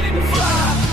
ready to fly.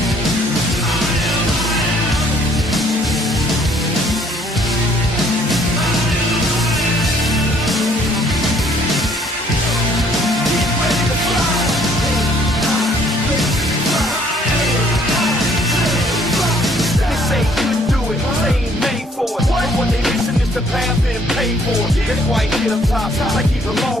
It, it. The path been paid for. That's why he hit up top, like he belong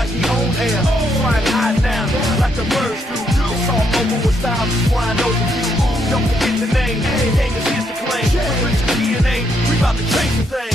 like he own air. Trying to hide down, like the birds do. It's all over with style, just flying over you. Don't forget the name, game is his to claim. With your DNA, we about to change the thing.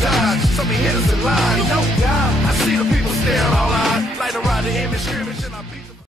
dodge. hit us in line, no God.